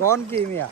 কোন কি মিয়া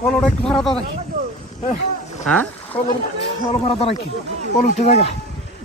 কলটা একটু ভাড়া রাখি হ্যাঁ কল কল ভাড়া রাখি কল উঠে জায়গা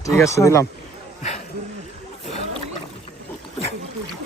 ঠিক আছে দিলাম।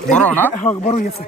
বড় না? হ্যাঁ বড় গেছে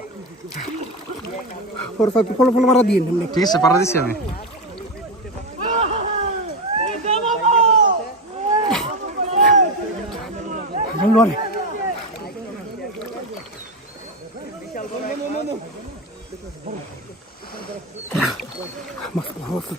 ফোর ফাইভ ফল ফল ভাড়া দিয়ে ঠিক আছে পারা দিছি আমি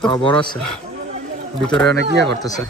ও বড় আছে ভিতরে অনেক ইয়া করতেছে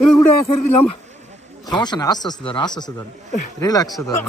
এবার উঠে ছেড়ে দিলাম। সমস্যা না আস্তে আস্তে ধরেন আস্তে আস্তে ধরেন রিল্যাক্সে ধরেন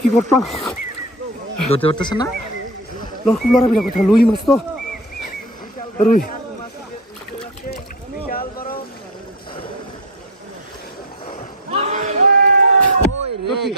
কি করতাম ধরতে পারতেছে না? লক্ষ্য লড়া বিলা কথা লুই মাছ তো। রুই।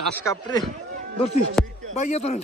ঘাস কাপড়ে। ধরছি। বাইয়া ধরেন।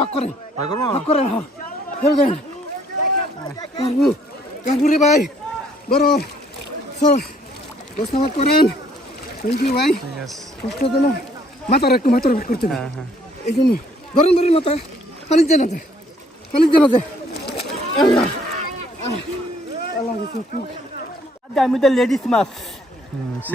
ভাগ করেন। ভাই ভাগ করেন হ্যাঁ। ছেড়ে দেন। কাকু কাকু রে ভাই। বড়। সর দশটা ভাগ করেন। থ্যাংক ইউ ভাই। কষ্ট দিল মাথার একটু মাথার ভাগ করতে হ্যাঁ হ্যাঁ। এই জন্য। ধরেন ধরেন মাথা। পানি জানাতে পানি জানাতে আল্লাহ। আল্লাহ। আমি তো লেডিস মাছ।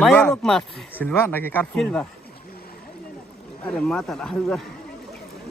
মায়া লোক মাছ সিলভা নাকি কার্পুল সিলভা আরে মাথা হারুগা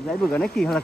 যাইব গানে কি না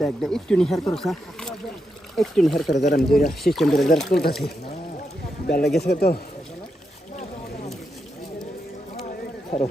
দেখ দেখ একটু নিহার করো সা একটু নিহার করে দাঁড়ান দুইটা সিস্টেম ধরে দাঁড় চলতেছি বেলা গেছে তো। আরও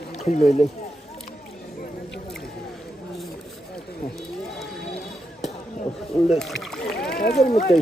খুল লইলে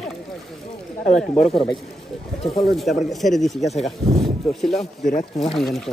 আর একটু বড় করো ভাই আচ্ছা ফলো দিতে আবার ছেড়ে দিছি গেছে গা ধরছিলাম দুই রাত হাঙ্গান তো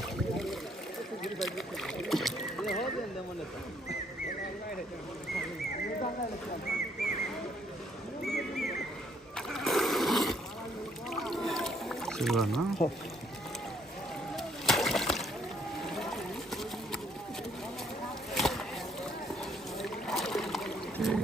না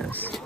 আছে